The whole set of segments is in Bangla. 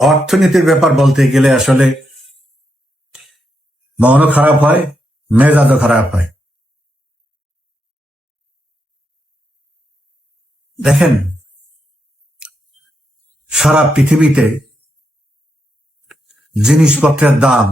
অর্থনীতির ব্যাপার বলতে গেলে আসলে মনও খারাপ হয়, মেজাজও খারাপ হয়। দেখেন, সারা পৃথিবীতে জিনিসপত্রের দাম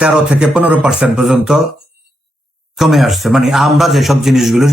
তেরো থেকে পনেরো পার্সেন্ট পর্যন্ত কমে আসছে। মানে আমরা যেসব জিনিসগুলো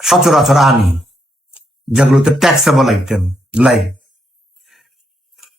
সচরাচর আনি যেগুলোতে ট্যাক্সেবল আইটেম লাইক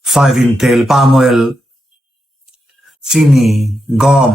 সয়াবিন তেল পাম অয়েল চিনি, গম,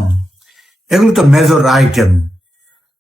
এগুলো তো মেজর আইটেম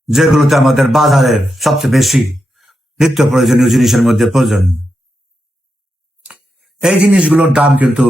যেগুলোতে আমাদের বাজারের সবচেয়ে বেশি নিত্য প্রয়োজনীয় জিনিসের মধ্যে প্রয়োজন। এই জিনিসগুলোর দাম কিন্তু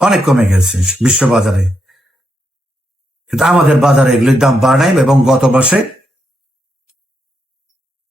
অনেক কমে গেছে বিশ্ব বাজারে। কিন্তু আমাদের বাজারে এগুলির দাম বাড়ায় এবং গত মাসে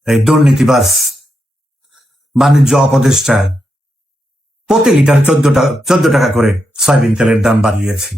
এই দুর্নীতিবাস বাণিজ্য অপদেষ্টা প্রতি লিটার চোদ্দ টাকা চোদ্দ টাকা করে সয়াবিন তেলের দাম বাড়িয়েছে।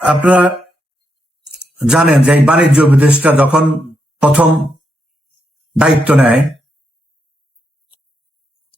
আপনারা জানেন যে এই বাণিজ্য উপদেষ্টা যখন প্রথম দায়িত্ব নেয়,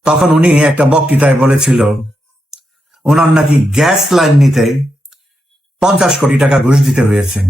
তখন উনি একটা বক্তৃতায় বলেছিল, ওনার নাকি গ্যাস লাইন নিতে পঞ্চাশ কোটি টাকা ঘুষ দিতে হয়েছে।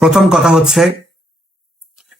প্রথম কথা হচ্ছে,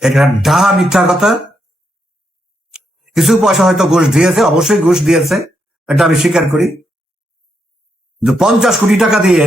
এটা ডাহা মিথ্যা কথা। কিছু পয়সা হয়তো ঘুষ দিয়েছে, অবশ্যই ঘুষ দিয়েছে, এটা আমি স্বীকার করি। পঞ্চাশ কোটি টাকা দিয়ে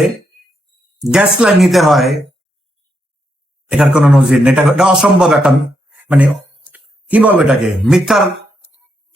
গ্যাস লাইন নিতে হয়, এটার কোনো নজির নেই। এটা অসম্ভব একটা মানে কি বলব এটাকে? মিথ্যার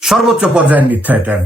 সর্বোচ্চ পর্যায়ের মিথ্যা এটা।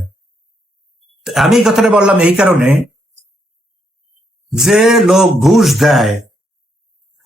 আমি কথাটা বললাম এই কারণে যে লোক ঘুষ দেয়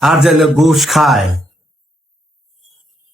আর যে লোক ঘুষ খায়,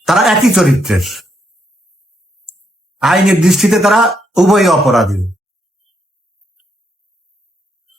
তারা একই চরিত্রের। আইনের দৃষ্টিতে তারা উভয় অপরাধী।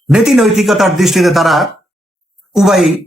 নীতি নৈতিকতার দৃষ্টিতে তারা উভয়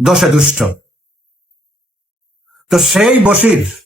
দোষে দুষ্ট। তো সেই বসির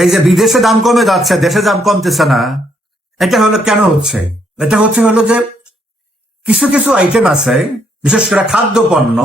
এই যে বিদেশে দাম কমে যাচ্ছে, দেশে দাম কমতেছে না, এটা হলো কেন হচ্ছে? এটা হচ্ছে হলো যে কিছু কিছু আইটেম আছে, বিশেষ করে খাদ্য পণ্য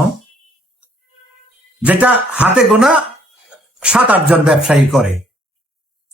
যেটা হাতে গোনা সাত আটজন ব্যবসায়ী করে।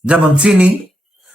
যেমন চিনি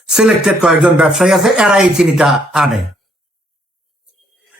সিলেক্টেড কয়েকজন ব্যবসায়ী আছে এরা এই চিনিটা আনে।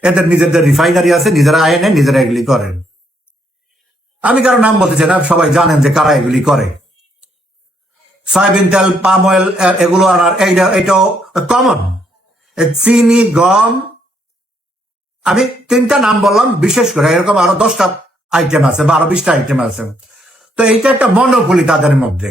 এদের নিজেদের রিফাইনারি আছে, নিজেরা আইনে নিজেরা এগুলি করেন। আমি কারও নাম বলতে চাই না, সবাই জানেন যে কারা এগুলি করে। সয়াবিন তেল, পাম অয়েল এগুলো আনার এইটা, এটাও কমন চিনি, গম, আমি তিনটা নাম বললাম, বিশেষ করে এরকম আরও দশটা আইটেম আছে বারো বিশটা আইটেম আছে। তো এইটা একটা মনোপলি তাদের মধ্যে।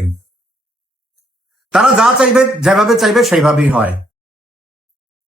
তারা যা চাইবে, যেভাবে চাইবে সেইভাবেই হয়।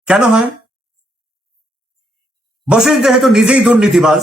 কেন হয়? বসির যেহেতু নিজেই দুর্নীতিবাজ,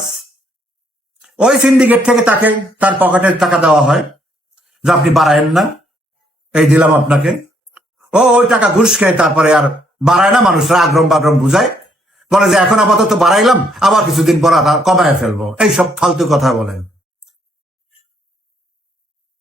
ওই সিন্ডিকেট থেকে তাকে তার পকেটের টাকা দেওয়া হয়, যা আপনি বাড়ায়েন না। এই দিলাম আপনাকে। ও, ওই টাকা ঘুষ খেয়ে তারপরে আর বাড়ায় না মানুষরা আগ্রম বাগ্রম বুঝায়? বলে যে, এখন আপাতত বাড়াইলাম, আবার কিছুদিন পর কমায় ফেলব। এইসব ফালতু কথা বলেন।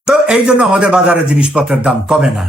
তো এই জন্য আমাদের বাজারে জিনিসপত্রের দাম কমে না।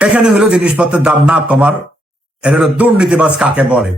এখানে হলো জিনিসপত্রের দাম না কমার, এর হলো দুর্নীতিবাজ কাকে বলে?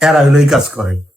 এরা হলো এই কাজ করে।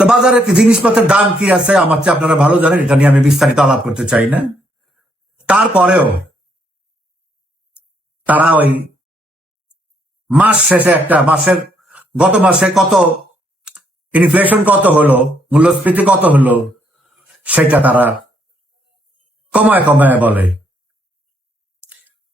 তো বাজারে জিনিসপত্রের দাম কি আছে? আমার চেয়ে আপনারা ভালো জানেন, এটা নিয়ে আমি বিস্তারিত আলাপ করতে চাই না। তারপরেও তারা ওই মাস শেষে একটা মাসের, গত মাসে কত ইনফ্লেশন কত হলো, মূল্যস্ফীতি কত হলো, সেটা তারা কমায় কমায় বলে।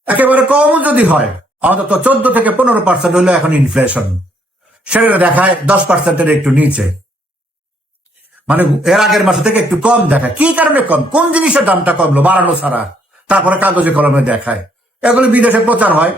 একেবারে কম যদি হয়, অন্তত চোদ্দ থেকে পনেরো পার্সেন্ট হলো এখন ইনফ্লেশন সেটা দেখায় দশ পার্সেন্টের একটু নিচে। মানে এর আগের মাসে থেকে একটু কম দেখায়। কি কারণে কম? কোন জিনিসের দামটা কমলো? বাড়ানো ছাড়া। তারপরে কাগজে কলমে দেখায়। এগুলি বিদেশে প্রচার হয়।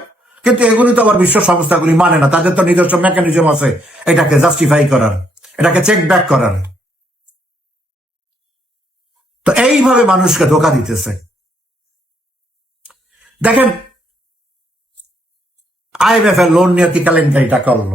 কিন্তু এগুলি তো আবার বিশ্ব সংস্থাগুলি মানে না। তাদের তো নিজস্ব মেকানিজম আছে এটাকে জাস্টিফাই করার। এটাকে চেক ব্যাক করার। তো এইভাবে মানুষকে ধোকা দিতেছে। দেখেন আইএমএফ এর লোন নিয়ে কি কেলেঙ্কারিটা করল?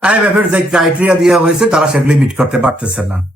আইএমএফ এর যে ক্রাইটেরিয়া দেওয়া হয়েছে, তারা সেগুলি মিট করতে পারতেছে না।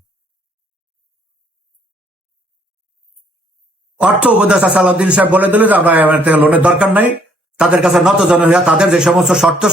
অর্থ উপদেষ্টা সালাউদ্দিন সাহেব বলে দিল যে, আমরা IMF থেকে লোনের দরকার নাই। তাদের কাছে নতজন হইয়া তাদের যে সমস্ত শর্ত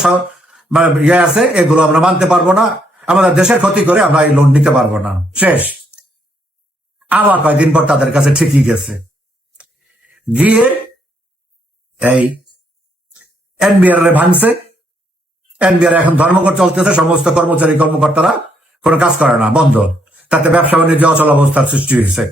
মানে ইয়ে আছে, এগুলো আমরা মানতে পারব না। আমাদের দেশের ক্ষতি করে আমরা এই লোন নিতে পারব না। শেষ। আবার কয়েকদিন পর তাদের কাছে ঠিকই গেছে। গিয়ে এই এনবিআর ভাঙছে। এনবিআর এখন ধর্মঘট চলতেছে, সমস্ত কর্মচারী, কর্মকর্তারা কোনো কাজ করে না, বন্ধ। তাতে ব্যবসা বাণিজ্য অচল অবস্থার সৃষ্টি হয়েছে।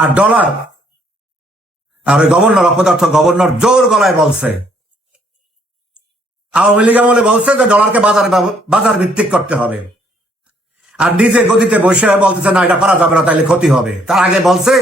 আর ডলার, আর ওই গভর্নর, অপদার্থ গভর্নর জোর গলায় বলছে। আওয়ামী লীগ আমলে বলছে যে ডলারকে বাজার বাজার ভিত্তিক করতে হবে। আর নিজে গতিতে বসে বলতেছে, না, এটা করা যাবে না, তাইলে ক্ষতি হবে। তার আগে বলছে,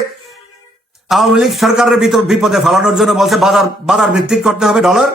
আওয়ামী লীগ সরকারের বিপদে ফেলানোর জন্য বলছে, বাজার বাজার ভিত্তিক করতে হবে ডলার।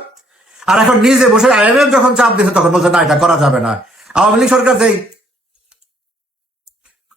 আর এখন নিজে বসে আইএমএফ যখন চাপ দিচ্ছে তখন বলছে, না, এটা করা যাবে না। আওয়ামী লীগ সরকার যেই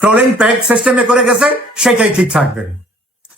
ট্রলিং প্যাক সিস্টেমে করে গেছে, সেটাই ঠিক থাকবে।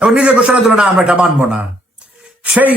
এবং নিজে ঘোষণা দিল না, আমরা এটা মানবো না। সেই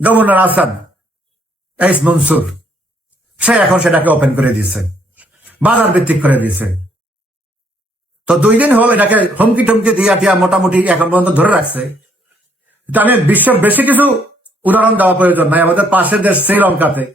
গভর্নর আসাদ এইস মনসুর, সে এখন সেটাকে ওপেন করে দিয়েছে, বাজার ভিত্তিক করে দিয়েছে। তো দুই দিন হল এটাকে হুমকি টুমকি দিয়া টিয়া মোটামুটি এখন পর্যন্ত ধরে রাখছে। আমি বিশ্বের বেশি কিছু উদাহরণ দেওয়া প্রয়োজন নাই। আমাদের পাশের দেশ শ্রীলঙ্কাতে।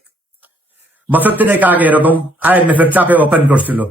বছর তিনেক আগে এরকম আইএমএফ এর চাপে ওপেন করছিল।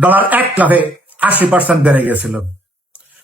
ডলার এক লাফে আশি পার্সেন্ট বেড়ে গেছিল।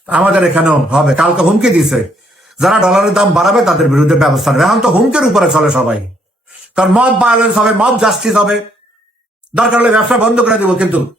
আমাদের এখানেও হবে। কালকে হুমকি দিছে। যারা ডলারের দাম বাড়াবে, তাদের বিরুদ্ধে ব্যবস্থা নেবে। এখন তো হুমকির উপরে চলে সবাই। কারণ মব ভায়োলেন্স হবে মব জাস্টিস হবে। দরকার হলে ব্যবসা বন্ধ করে দিব, কিন্তু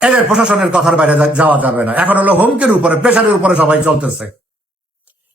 এদের প্রশাসনের কথার বাইরে যাওয়া যাবে না। এখন হলো হুমকির উপরে প্রেশারের উপরে সবাই চলতেছে।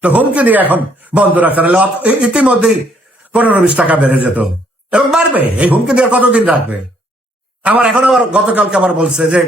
তো হুমকি দিয়ে এখন বন্ধ নাহলে ইতিমধ্যেই পনেরো বিশ টাকা বেড়ে যেত। এবং বাড়বে, এই হুমকি দিয়ে কতদিন রাখবে? আমার এখন আবার গতকালকে আবার বলছে যে,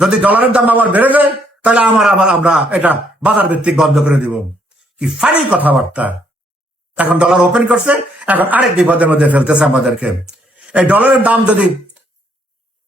যদি ডলারের দাম আবার বেড়ে যায়, তাহলে আমার আবার আমরা এটা বাজার ভিত্তিক বন্ধ করে দিব। কি ফানি কথাবার্তা। এখন ডলার ওপেন করছে, এখন আরেক বিপদের মধ্যে ফেলতেছে আমাদেরকে। এই ডলারের দাম যদি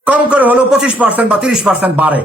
কম করে হলেও পঁচিশ পার্সেন্ট বা তিরিশ পার্সেন্ট বাড়ে,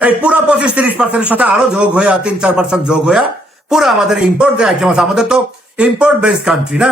এই পুরো পঁচিশ তিরিশ পার্সেন্টের সাথে আরও যোগ হয়ে তিন চার পার্সেন্ট যোগ হয়ে পুরো আমাদের ইম্পোর্ট যে আইটেম আছে। আমাদের তো ইম্পোর্ট বেসড কান্ট্রি না?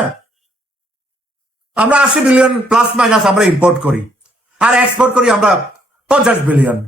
আমরা আশি বিলিয়ন প্লাস মাইনাস আমরা ইম্পোর্ট করি। আর এক্সপোর্ট করি আমরা পঞ্চাশ বিলিয়ন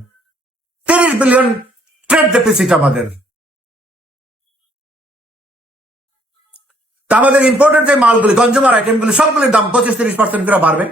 তিরিশ বিলিয়ন ট্রেড ডেফিসিট আমাদের। আমাদের ইম্পোর্টেড যে মালগুলি কনজিউমার আইটেমগুলি সবগুলির দাম পঁচিশ তিরিশ পার্সেন্ট করে বাড়বে।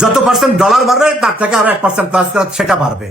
যত পার্সেন্ট ডলার বাড়বে, তার থেকে আরও এক পার্সেন্ট প্লাস সেটা বাড়বে।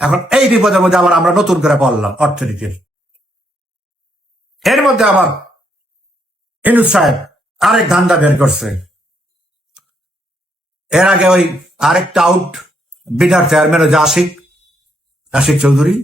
এখন এই বিপদের মধ্যে আবার আমরা নতুন করে পড়লাম অর্থনীতির। এর মধ্যে আবার ইনুস সাহেব আরেক ধান্দা বের করছে। এর আগে ওই আরেকটা আউট বিডার চেয়ারম্যান যে আশিক আশিক চৌধুরী,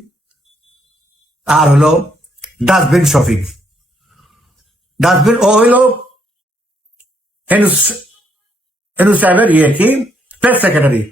আর হলো ডাস্টবিন শফিক। ডাস্টবিন ও হইল হেনুস সাহেবের ইয়ে কি? প্রেস সেক্রেটারি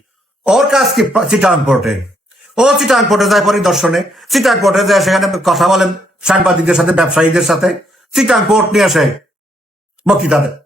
ওর কাজ কি? চিটাং পোর্টে ও চিটাং পোর্টে যায় পরিদর্শনে। চিটাং পোর্টে যায় সেখানে কথা বলেন সাংবাদিকদের সাথে, ব্যবসায়ীদের সাথে। চিটাং পোর্ট নিয়ে আসে বক্তৃতা দেয়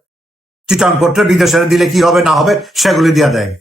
চিটাং পোর্টে বিদেশে দিলে কি হবে, না হবে, সেগুলি দিয়ে দেয়।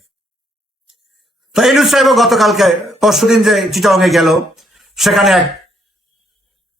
তো এনুস সাহেব গতকালকে, পরশুদিন যে চিটাং এ গেল, সেখানে এক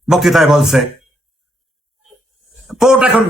বক্তৃতায় বলছে পোর্ট এখন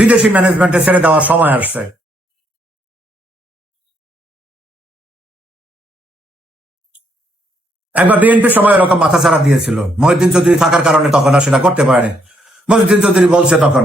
বিদেশি ম্যানেজমেন্টে ছেড়ে দেওয়ার সময় আসছে। একবার বিএনপি সময় এরকম মাথা ছাড়া দিয়েছিল। মহিউদ্দিন চৌধুরী থাকার কারণে তখন আর সেটা করতে পারেনি। মহিউদ্দিন চৌধুরী বলছে তখন,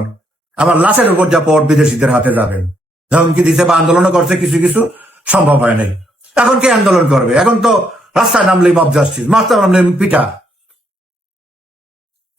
আমার লাশের উপর যা পট বিদেশিদের হাতে যাবেন যখন কি দিছে বা আন্দোলনও করছে, কিছু কিছু সম্ভব হয় নাই। এখন কে আন্দোলন করবে? এখন তো রাস্তায় নামলেই মব জাস্টিস, মাস্টার নামলে পিটা।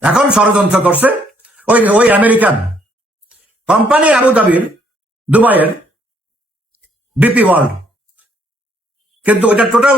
এখন ষড়যন্ত্র করছে ওই ওই আমেরিকান কোম্পানি আবুধাবির দুবাইয়ের বিপি ওয়ার্ল্ড। কিন্তু ওইটা টোটাল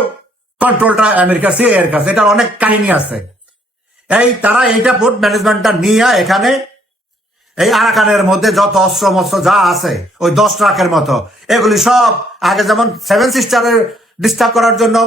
কন্ট্রোলটা আমেরিকা সি এর কাছে এটার অনেক কাহিনী আছে। এই তারা এইটা পোর্ট ম্যানেজমেন্টটা নিয়ে এখানে এই আরাকানের মধ্যে যত অস্ত্র মস্ত্র যা আছে, ওই দশ ট্রাকের মতো, এগুলি সব আগে যেমন সেভেন সিস্টারের ডিস্টার্ব করার জন্য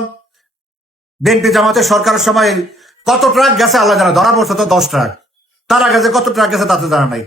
বিএনপি জামাতের সরকারের সময় কত ট্রাক গেছে, আল্লাহ জানা, ধরা পড়ছে তো দশ ট্রাক। তার আগে যে কত ট্রাক গেছে তাতে জানা নাই।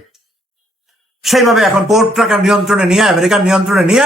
সেইভাবে এখন পোর্ট ট্রাকের নিয়ন্ত্রণে নিয়ে আমেরিকার নিয়ন্ত্রণে নিয়ে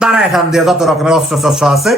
তারা এখান দিয়ে যত রকমের অস্ত্র শস্ত্র আছে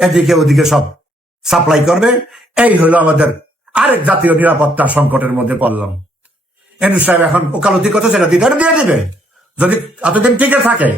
এদিকে ওদিকে সব সাপ্লাই করবে। এই হলো আমাদের আরেক জাতীয় নিরাপত্তা সংকটের মধ্যে পড়লাম। এনু সাহেব এখন ওকালতি করছে, সেটা দিতে দিয়ে দিবে। যদি এতদিন টিকে থাকে,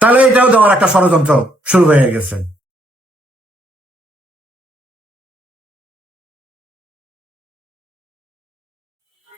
তাহলে এটাও দেওয়ার একটা ষড়যন্ত্র শুরু হয়ে গেছে।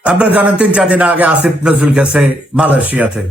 আপনারা জানেন, তিন চার দিন আগে আসিফ নজরুল গেছে মালয়েশিয়াতে।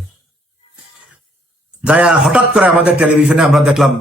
যাই হঠাৎ করে আমাদের টেলিভিশনে আমরা দেখলাম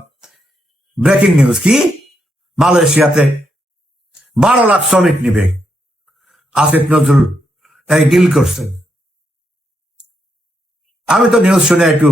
ব্রেকিং নিউজ কি? মালয়েশিয়াতে বারো লাখ শ্রমিক নিবে। আসিফ নজরুল এই ডিল করছেন। আমি তো নিউজ শুনে একটু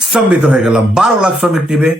স্তম্ভিত হয়ে গেলাম। বারো লাখ শ্রমিক নিবে।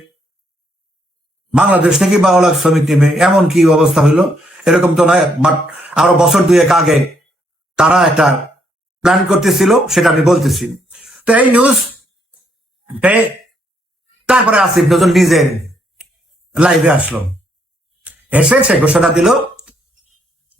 বাংলাদেশ থেকে বারো লাখ শ্রমিক নিবে। এমন কি অবস্থা হইল? এরকম তো নয় বাট আরও বছর দুয়েক আগে তারা একটা প্ল্যান করতেছিল, সেটা আমি বলতেছি। তো এই নিউজ তারপরে আসিফ নজরুল নিজে লাইভে আসলো। এসেছে, ঘোষণা দিল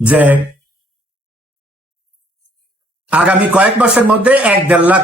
যে আগামী কয়েক মাসের মধ্যে এক দেড় লাখ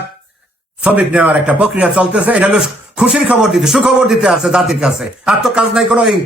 শ্রমিক নেওয়ার একটা প্রক্রিয়া চলতেছে। এটা হলো খুশির খবর দিতে, সুখবর দিতে আছে জাতির কাছে। আর তো কাজ নাই কোনো এই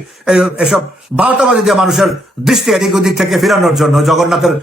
এসব ভারতবাদী দিয়ে মানুষের দৃষ্টি এদিক ওদিক থেকে ফেরানোর জন্য, জগন্নাথের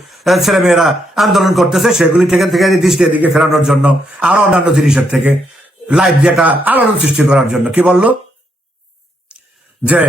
ছেলে মেয়েরা আন্দোলন করতেছে, সেগুলি থেকে থেকে দৃষ্টি এদিকে ফেরানোর জন্য, আরও অন্যান্য জিনিসের থেকে। লাইফ একটা আলোড়ন সৃষ্টি করার জন্য, কি বলল? যে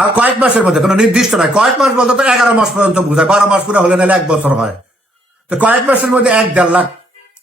আর কয়েক মাসের মধ্যে, কোনো নির্দিষ্ট নয়, কয়েক মাস বলতে তো এগারো মাস পর্যন্ত বোঝায়, বারো মাস পুরো হলে নাহলে এক বছর হয়। তো কয়েক মাসের মধ্যে এক দেড় লাখ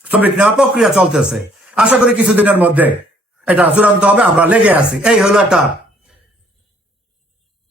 শ্রমিক নেওয়ার প্রক্রিয়া চলতেছে। আশা করি কিছুদিনের মধ্যে এটা চূড়ান্ত হবে, আমরা লেগে আছি। এই হলো একটা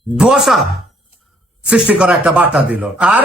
ধোয়াশা সৃষ্টি করা একটা বার্তা দিল। আর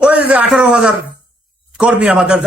ওই যে আঠারো হাজার কর্মী আমাদের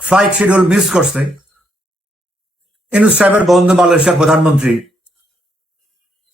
ফ্লাইট শিডিউল মিস করছে। ইনুস সাহেবের বন্ধু মালয়েশিয়ার প্রধানমন্ত্রী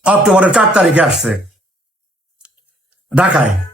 অক্টোবরের চার তারিখে আসছে। ঢাকায়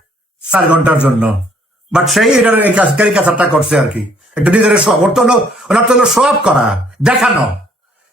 চার ঘণ্টার জন্য। বাট সেই এটার কাজ ক্যারিকাচারটা করছে আর কি। একটু নিজের ওর তো তো করা, দেখানো।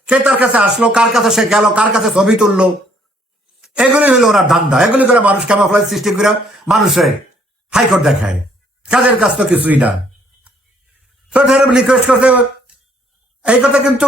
কে তার কাছে আসলো, কার কাছে সে গেল, কার কাছে ছবি তুললো? এগুলি হলো ওনার ধান্দা। এগুলি করে মানুষ ক্যামাফ্লাইজ সৃষ্টি করে? মানুষের হাইকোর্ট দেখায়। কাজের কাজ তো কিছুই না। তো রিকোয়েস্ট করতে এই কথা কিন্তু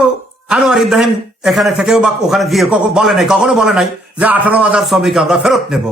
আনোয়ার ইব্রাহিম এখানে থেকেও বা ওখানে গিয়ে বলে নাই, কখনো বলে নাই যে আঠারো হাজার শ্রমিক আমরা ফেরত নেব।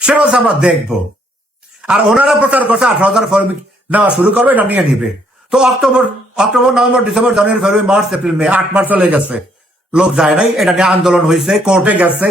সে বলছে আমরা দেখব। আর ওনারা প্রচার করছে আঠারো হাজার শ্রমিক নেওয়া শুরু করবে এটা নিয়ে নিবে। তো October October, November, December, January, February, March, April, May, আট মাস চলে গেছে। লোক যায় নাই, এটা নিয়ে আন্দোলন হয়েছে কোর্টে গেছে।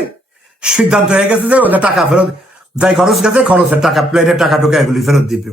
সিদ্ধান্ত হয়ে গেছে যে ওদের টাকা ফেরত, যাই খরচ গেছে, খরচের টাকা প্লেনের টাকা ঢুকে এগুলি ফেরত দিবে।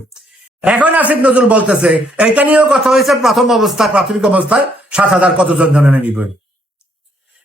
এখন আসিফ নজরুল বলতেছে এটা নিয়েও কথা হয়েছে, প্রথম অবস্থায়, প্রাথমিক অবস্থায় সাত হাজার কতজন জনে নিবে?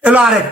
এলো আরেক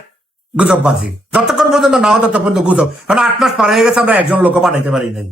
গুজববাজি। যতক্ষণ পর্যন্ত না ততক্ষণ পর্যন্ত গুজব। কারণ আট মাস পার হয়ে গেছে, আমরা একজন লোক পাঠাইতে পারি নাই।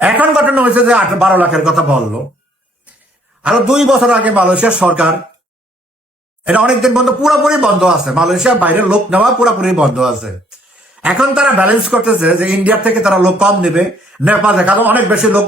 এখন ঘটনা হয়েছে যে আট বারো লাখের কথা বলল। আরও দুই বছর আগে মালয়েশিয়ার সরকার, এটা অনেকদিন বন্ধ, পুরোপুরি বন্ধ আছে। মালয়েশিয়ার বাইরে লোক নেওয়া পুরোপুরি বন্ধ আছে। এখন তারা ব্যালেন্স করতেছে যে ইন্ডিয়ার থেকে তারা লোক কম নেবে, নেপালে কারণ অনেক বেশি লোক।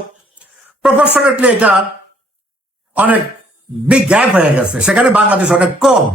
প্রপোর্শনেটলি এটা অনেক বিগ গ্যাপ হয়ে গেছে, সেখানে বাংলাদেশ অনেক কম।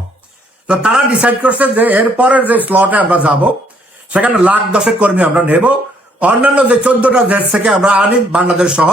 তো তারা ডিসাইড করছে যে এর পরের যে স্লটে আমরা যাব, সেখানে লাখ দশেক কর্মী আমরা নেব। অন্যান্য যে চোদ্দটা দেশ থেকে আমরা আনি, বাংলাদেশ সহ,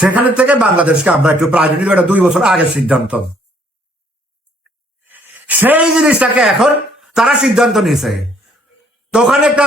সেখানে থেকে বাংলাদেশকে আমরা একটু প্রায়োরিটি এটা দুই বছর আগে সিদ্ধান্ত। সেই জিনিসটাকে এখন তারা সিদ্ধান্ত নিয়েছে। তো ওখানে একটা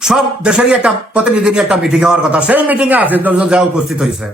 সব দেশেরই একটা প্রতিনিধি নিয়ে একটা মিটিং হওয়ার কথা। সেই মিটিং এ আসিফ নজরুল যা উপস্থিত হয়েছে।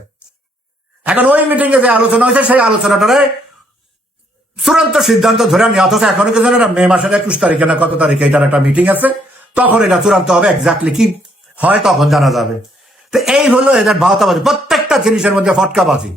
এখন ওই মিটিং এ যে আলোচনা হয়েছে, সেই আলোচনাটারে চূড়ান্ত সিদ্ধান্ত ধরে নিয়ে অথচ এখনও কি জানেন, মে মাসের একুশ তারিখে না কত তারিখে এটার একটা মিটিং আছে। তখন এটা চূড়ান্ত হবে এক্স্যাক্টলি কি হয় তখন জানা যাবে। তো এই হলো এদের ভাওতাবাজি প্রত্যেকটা জিনিসের মধ্যে ফটকাবাজি।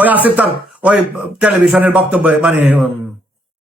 ওই আসিফ তার ওই টেলিভিশনের বক্তব্য মানে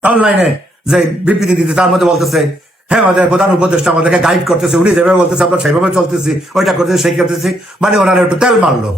অনলাইনে যে বিবৃতি দিতে তার মধ্যে বলতেছে হ্যাঁ আমাদের প্রধান উপদেষ্টা আমাদেরকে গাইড করতেছে, উনি যেভাবে বলতেছে আমরা সেইভাবে চলতেছি, ওইটা করতেছি, সেই করতেছি। মানে ওনারা একটু তেল মারলো।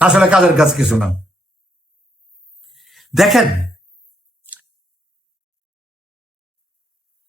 আসলে কাজের কাজ কিছু না। দেখেন,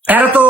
এরা তো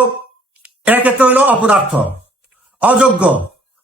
একে তো হইল অপদার্থ, অযোগ্য,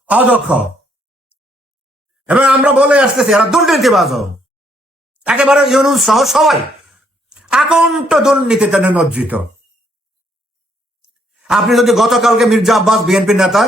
অদক্ষ। এবং আমরা বলে আসতেছি, এরা দুর্নীতিবাজ একেবারে ইউনুস সহ সবাই। আকণ্ঠ দুর্নীতিতে নিমজ্জিত আপনি যদি গতকালকে মির্জা আব্বাস, বিএনপি নেতা,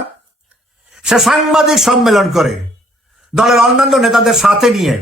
সে সাংবাদিক সম্মেলন করে দলের অন্যান্য নেতাদের সাথে নিয়ে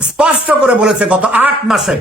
স্পষ্ট করে বলেছে, গত আট মাসে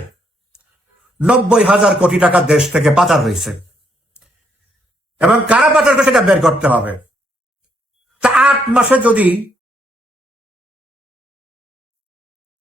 নব্বই হাজার কোটি টাকা দেশ থেকে পাচার হয়েছে। এবং কারা পাচার করে সেটা বের করতে হবে? তা আট মাসে যদি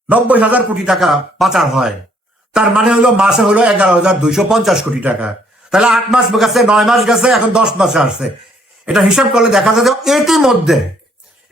নব্বই হাজার কোটি টাকা পাচার হয় তার মানে হলো মাসে হলো এগারো হাজার দুইশো পঞ্চাশ কোটি টাকা। তাহলে আট মাস গেছে, নয় মাস গেছে, এখন দশ মাসে আসছে। এটা হিসাব করলে দেখা যায় যে ইতিমধ্যে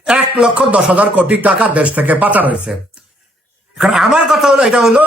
এক লক্ষ দশ হাজার কোটি টাকা দেশ থেকে পাচার হয়েছে। এখন আমার কথা হলো, এটা হলো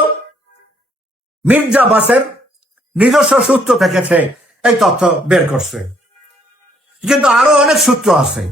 মির্জা বাসের নিজস্ব সূত্র থেকে সে এই তথ্য বের করছে। কিন্তু আরও অনেক সূত্র আছে,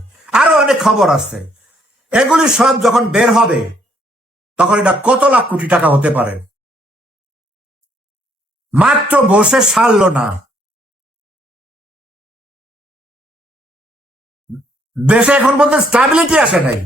আরও অনেক খবর আছে। এগুলি সব যখন বের হবে, তখন এটা কত লাখ কোটি টাকা হতে পারে? মাত্র বসে সারলো না। দেশে এখন পর্যন্ত স্টাবিলিটি আসে নাই।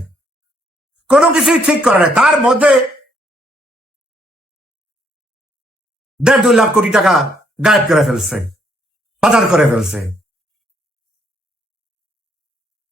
কোনো কিছুই ঠিক করে নাই। তার মধ্যে দেড় দুই লাখ কোটি টাকা গায়েব করে ফেলছে, পাচার করে ফেলছে।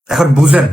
এখন বুঝেন,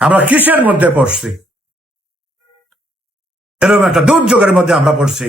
আমরা কিসের মধ্যে পড়ছি? এরকম একটা দুর্যোগের মধ্যে আমরা পড়ছি।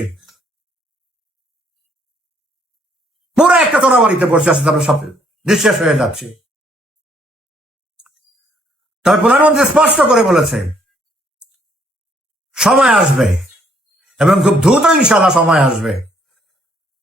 একটা তোরাবাড়িতে পড়ছে আসলে আমরা সব নিঃশেষ হয়ে যাচ্ছি। তবে প্রধানমন্ত্রী স্পষ্ট করে বলেছে, সময় আসবে এবং খুব দ্রুত ইনশাল্লাহ সময় আসবে।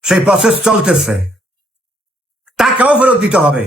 সেই প্রসেস চলতেছে। টাকাও ফেরত দিতে হবে।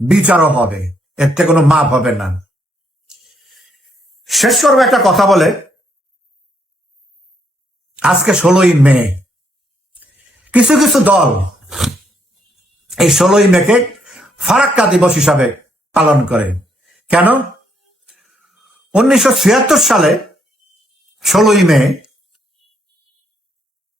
বিচারও হবে। এর থেকে কোনো মাপ হবে না। শেষ করব একটা কথা বলে, আজকে ষোলোই মে। কিছু কিছু দল এই ষোলোই মেকে ফারাক্কা দিবস হিসাবে পালন করে। কেন? উনিশশো ছিয়াত্তর সালে ষোলোই মে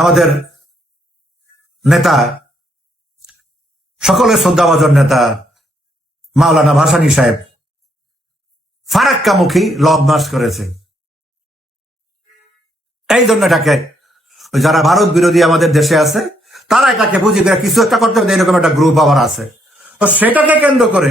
আমাদের নেতা, সকলের শ্রদ্ধাভাজন নেতা মাওলানা ভাসানী সাহেব ফারাক্কামুখী লং মার্চ করেছে। এই জন্য এটাকে, যারা ভারত বিরোধী আমাদের দেশে আছে তারা এটাকে বুঝি কিছু একটা করতে হবে, এরকম একটা গ্রুপ আবার আছে। তো সেটাকে কেন্দ্র করে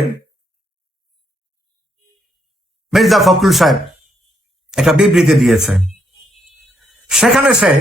মির্জা ফখরুল সাহেব একটা বিবৃতি দিয়েছে। সেখানে সে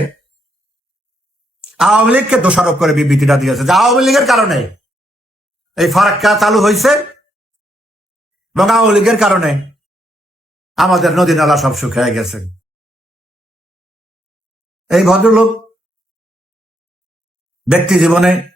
আওয়ামী লীগকে দোষারোপ করে বিবৃতিটা দিয়েছে, যে আওয়ামী লীগের কারণে এই ফারাক্কা চালু হয়েছে এবং আওয়ামী লীগের কারণে আমাদের নদী নালা সব শুকিয়ে গেছে। এই ভদ্রলোক ব্যক্তি জীবনে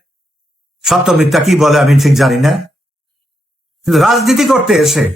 সত্য মিথ্যা কি বলে আমি ঠিক জানি না। কিন্তু রাজনীতি করতে এসে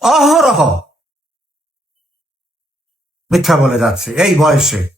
অহরহ মিথ্যা বলে যাচ্ছে এই বয়সে।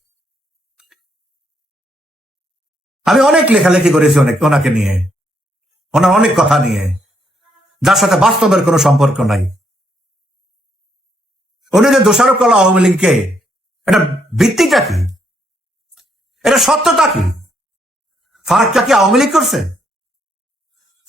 আমি অনেক লেখালেখি করেছি অনেক ওনাকে নিয়ে। ওনার অনেক কথা নিয়ে। যার সাথে বাস্তবের কোনো সম্পর্ক নাই। উনি যে দোষারোপ করল আওয়ামী লীগকে, এটা ভিত্তিটা কি? এটা সত্যতা কি? ফারাকটা কি আওয়ামী লীগ করছে?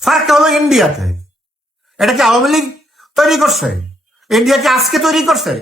ফারাকটা হলো ইন্ডিয়াতে। এটা কি আওয়ামী লীগ তৈরি করছে? ইন্ডিয়াকে আজকে তৈরি করছে?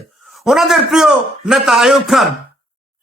ওনাদের প্রিয় নেতা আয়ুব খান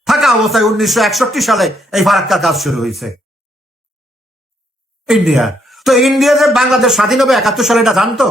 থাকা অবস্থায় উনিশশো একষট্টি সালে এই ফারাক্কার কাজ শুরু হয়েছে। ইন্ডিয়া। তো ইন্ডিয়া যে বাংলাদেশ স্বাধীন হবে একাত্তর সালে এটা জানতো?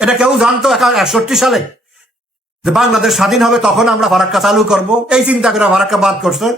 এটা কেউ জানতো একষট্টি সালে? যে বাংলাদেশ স্বাধীন হবে, তখন আমরা ফারাক্কা চালু করব। এই চিন্তা করে ফারাক্কা বাদ করছে।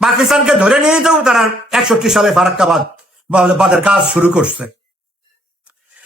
পাকিস্তানকে ধরে নিয়েই তো তারা একষট্টি সালে ফারাক্কা বাদ বাদের কাজ শুরু করছে।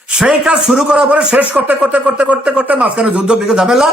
সেই কাজ শুরু করার পরে শেষ করতে করতে করতে করতে করতে মাঝখানে যুদ্ধ বিঘে ঝামেলা।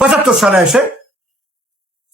পঁচাত্তর সালে এসে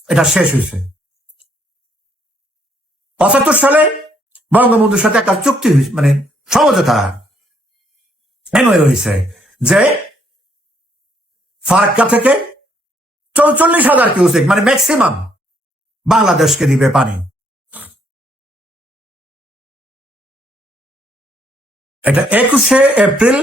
এটা শেষ হয়েছে। পঁচাত্তর সালে বঙ্গবন্ধুর সাথে একটা চুক্তি মানে সমঝোতা এমন হয়েছে যে ফারাক্কা থেকে চৌচল্লিশ হাজার কিউসেক মানে ম্যাক্সিমাম বাংলাদেশকে দিবে পানি। এটা একুশে এপ্রিল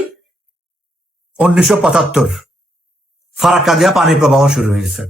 উনিশশো পঁচাত্তর। ফারাক্কা দিয়া পানি প্রবাহ শুরু হয়েছে।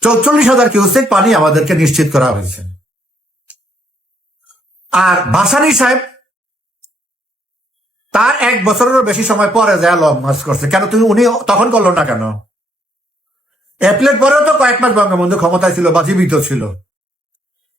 চৌচল্লিশ হাজার কিউসেক পানি আমাদেরকে নিশ্চিত করা হয়েছে। আর ভাসানি সাহেব তার এক বছরেরও বেশি সময় পরে যায় লং মার্চ করছে। কেন তুমি উনি তখন করল না কেন? এপ্রিলের পরেও তো কয়েক মাস বঙ্গবন্ধু ক্ষমতায় ছিল বা জীবিত ছিল।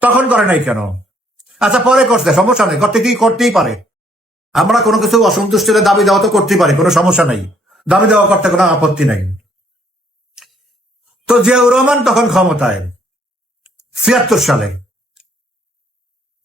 তখন করে নাই কেন? আচ্ছা পরে করছে, সমস্যা নেই। করতে কি করতেই পারে। আমরা কোনো কিছু অসন্তুষ্ট হলে দাবি দেওয়া তো করতেই পারি, কোনো সমস্যা নাই। দাবি দেওয়া করতে কোনো আপত্তি নাই। তো জিয়াউর রহমান তখন ক্ষমতায়, ছিয়াত্তর সালে।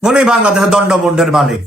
উনি বাংলাদেশের দণ্ডমুণ্ডের মালিক।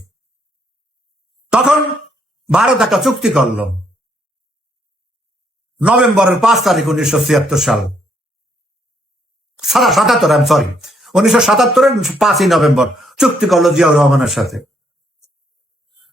তখন ভারত একটা চুক্তি করল। নভেম্বরের পাঁচ তারিখ উনিশশো ছিয়াত্তর সাল। সারা সাতাত্তর আই সরি উনিশশো সাতাত্তরের পাঁচই নভেম্বর চুক্তি করল জিয়াউর রহমানের সাথে।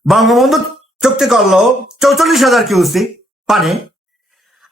বঙ্গবন্ধু চুক্তি করল চৌচল্লিশ হাজার কিউসি পানি,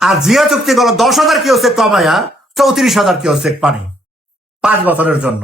আর জিয়া চুক্তি করল দশ হাজার কিউসেক কমায়া চৌত্রিশ হাজার কিউসেক পানি, পাঁচ বছরের জন্য।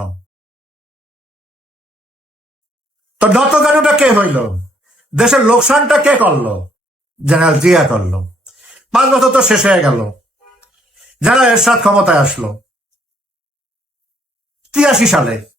তো নতগানুটা কে হইল? দেশের লোকসানটা কে করল? জেনারেল জিয়া করল। পাঁচ বছর তো শেষ হয়ে গেল। জেনারেল এরশাদ ক্ষমতায় আসলো। তিরাশি সালে।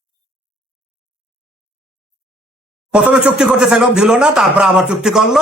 প্রথমে চুক্তি করতে চাইলাম দিল না, তারপর আবার চুক্তি করল।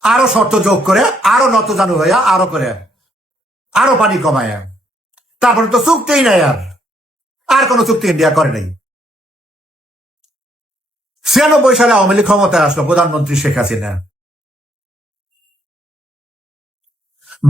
আরও শর্ত যোগ করে, আরও নত জানু হইয়া, আরও করে, আরও পানি কমায় তারপরে তো চুক্তিই নাই আর। আর কোন চুক্তি ইন্ডিয়া করে নাই। ছিয়ানব্বই সালে আওয়ামী লীগ ক্ষমতায় আসলো প্রধানমন্ত্রী শেখ হাসিনা।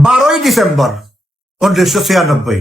বারোই ডিসেম্বর উনিশশো ছিয়ানব্বই,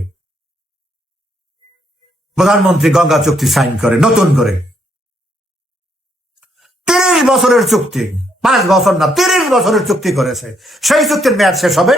প্রধানমন্ত্রী গঙ্গা চুক্তি সাইন করে, নতুন করে। তিরিশ বছরের চুক্তি, পাঁচ বছর না, তিরিশ বছরের চুক্তি করেছে। সেই চুক্তির মেয়াদ শেষ হবে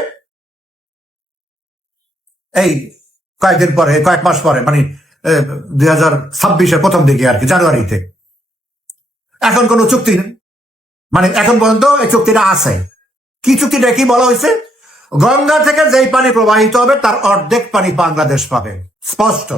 এই কয়েকদিন পরে, কয়েক মাস পরে মানে দুই হাজার ছাব্বিশের প্রথম দিকে আর কি, জানুয়ারিতে। এখন কোন চুক্তি নেই। মানে এখন পর্যন্ত এই চুক্তিটা আছে। কি চুক্তিটা, কি বলা হয়েছে? গঙ্গা থেকে যেই পানি প্রবাহিত হবে, তার অর্ধেক পানি বাংলাদেশ পাবে। স্পষ্ট।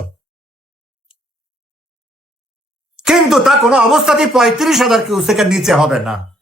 কিন্তু তা কোনো অবস্থাতেই পঁয়ত্রিশ হাজার কিউসেকের নিচে হবে না।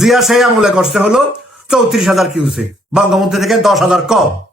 জিয়া সেই আমলে করতে হলো চৌত্রিশ হাজার কিউসেক, বঙ্গবন্ধু থেকে দশ হাজার কম।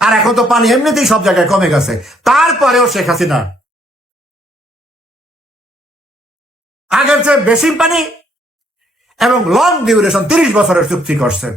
আর এখন তো পানি এমনিতেই সব জায়গায় কমে গেছে। তারপরেও শেখ হাসিনা আগের চেয়ে বেশি পানি এবং লং ডিউরেশন তিরিশ বছরের চুক্তি করছেন।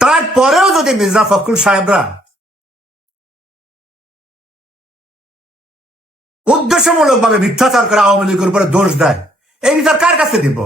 তারপরেও যদি মির্জা ফখরুল সাহেবরা উদ্দেশ্যমূলক ভাবে মিথ্যাচার করে আওয়ামী লীগের উপরে দোষ দেয়, এই বিচার কার কাছে দিব?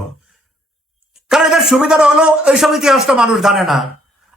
কারণ এদের সুবিধাটা হলো এই এইসব ইতিহাসটা মানুষ জানে না।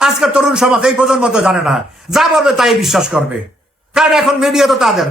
আজকের তরুণ সমাজ এই প্রজন্ম তো জানে না। যা বলবে তাই বিশ্বাস করবে। কারণ এখন মিডিয়া তো তাদের।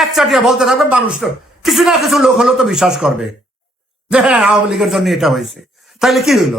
এক চাটিয়া বলতে থাকবে, মানুষ তো কিছু না কিছু লোক হলো তো বিশ্বাস করবে। যে হ্যাঁ আওয়ামী লীগের জন্য এটা হয়েছে। তাইলে কি হইল?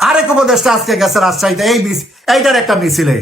আরেক উপদেশটা আজকে গেছে রাজশাহীতে, এই মিস এইটার একটা মিছিলে।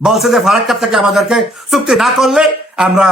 বলছে যে ফারাক্কার থেকে আমাদেরকে চুক্তি না করলে আমরা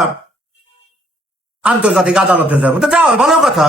আন্তর্জাতিক আদালতে যাব। তো যাও, ভালো কথা।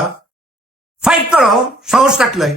ফাইট করো, সাহস থাকলে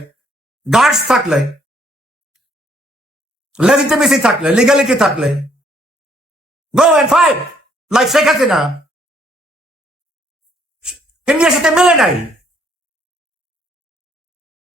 গার্ডস থাকলে লেজিটিমেসি থাকলে লিগালিটি থাকলে। Go and fight like Sheikh Hasina ইন্ডিয়ার সাথে মেলে নাই।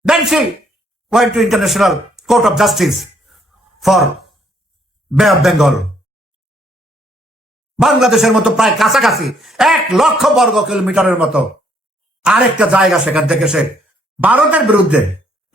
Then she went to International Court of Justice for Bay of Bengal. বাংলাদেশের মতো প্রায় কাছাকাছি এক লক্ষ বর্গ কিলোমিটারের মতো আরেকটা জায়গা সেখান থেকে সে ভারতের বিরুদ্ধে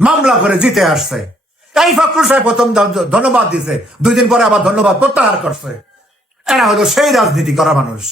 মামলা করে জিতে আসছে। এই ফখরুল সাহেব প্রথম ধন্যবাদ দিছে। দুই দিন পরে আবার ধন্যবাদ প্রত্যাহার করছে। এরা হলো সেই রাজনীতি করা মানুষ।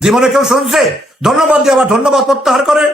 জীবনে কেউ শুনছে? ধন্যবাদ দিয়ে আবার ধন্যবাদ প্রত্যাহার করে?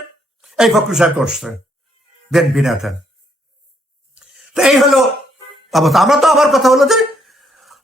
এই ফখরুল সাহেব করছে দেন বিনাথেন তো এই হলো অবস্থা। আমরা তো আবার কথা হলো যে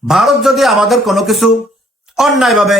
ভারত যদি আমাদের কোনো কিছু অন্যায়ভাবে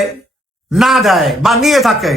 না দেয় বা নিয়ে থাকে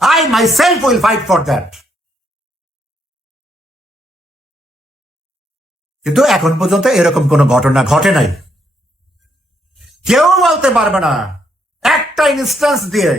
I myself will fight for that কিন্তু এখন পর্যন্ত এরকম কোনো ঘটনা ঘটে নাই। কেউ বলতে পারবে না। একটা ইনস্ট্যান্স দিয়ে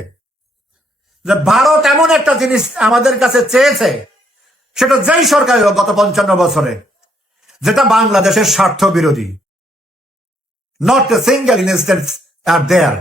যে ভারত এমন একটা জিনিস আমাদের কাছে চেয়েছে, সেটা যেই সরকার হোক গত পঞ্চান্ন বছরে, যেটা বাংলাদেশের স্বার্থ বিরোধী নট এ সিঙ্গেল ইনস্টেন্স আর দেয়ার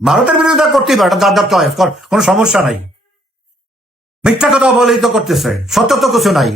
ভারতের বিরোধিতা করতেই পারে যার যার চয়েস কোনো সমস্যা নাই। মিথ্যা কথা বলেই তো করতেছে, সত্য তো কিছু নাই।